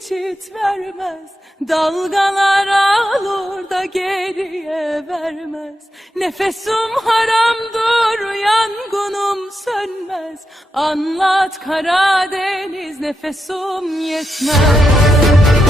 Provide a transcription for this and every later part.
geçit vermez. Dalgalar alır da geriye vermez. Nefesum haramdır yangınım sönmez. Anlat Karadeniz nefesum yetmez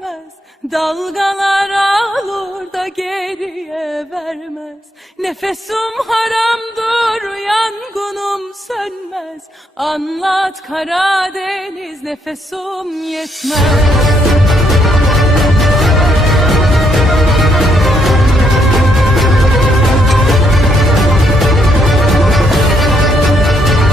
vermez. Dalgalar alır da geriye vermez. Nefesum haramdır yangınım sönmez. Anlat Karadeniz nefesum yetmez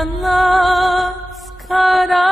Sen anlat Karadeniz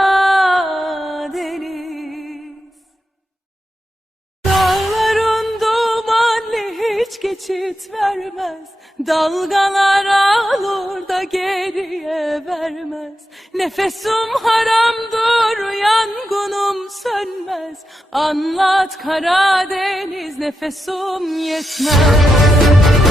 Dağların dumanlı hiç geçit vermez. Dalgalar alır da geriye vermez. Nefesum haramdır yangınım sönmez. Anlat Karadeniz nefesum yetmez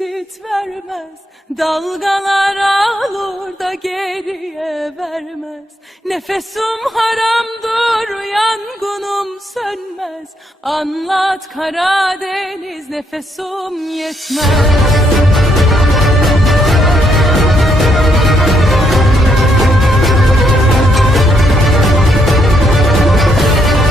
geçit vermez. Dalgalar alır da geriye vermez. Nefesum haramdır yangınım sönmez. Anlat Karadeniz nefesum yetmez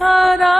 Sen anlat Karadeniz